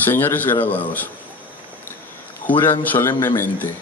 Señores graduados, juran solemnemente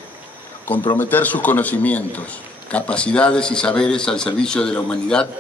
comprometer sus conocimientos, capacidades y saberes al servicio de la humanidad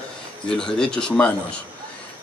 y de los derechos humanos,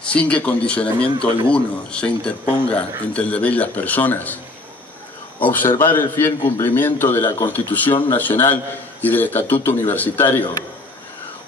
sin que condicionamiento alguno se interponga entre el deber y las personas, observar el fiel cumplimiento de la Constitución Nacional y del Estatuto Universitario,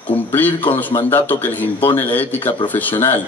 cumplir con los mandatos que les impone la ética profesional,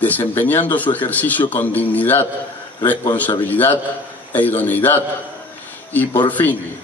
desempeñando su ejercicio con dignidad, responsabilidad e idoneidad, y por fin,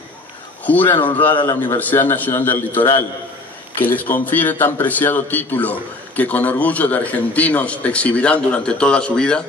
juran honrar a la Universidad Nacional del Litoral, que les confiere tan preciado título que con orgullo de argentinos exhibirán durante toda su vida?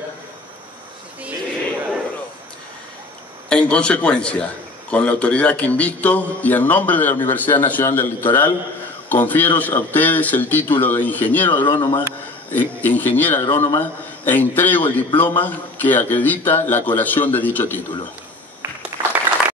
En consecuencia, con la autoridad que invicto y en nombre de la Universidad Nacional del Litoral, confiero a ustedes el título de ingeniero agrónoma, eh, ingeniera agrónoma e entrego el diploma que acredita la colación de dicho título.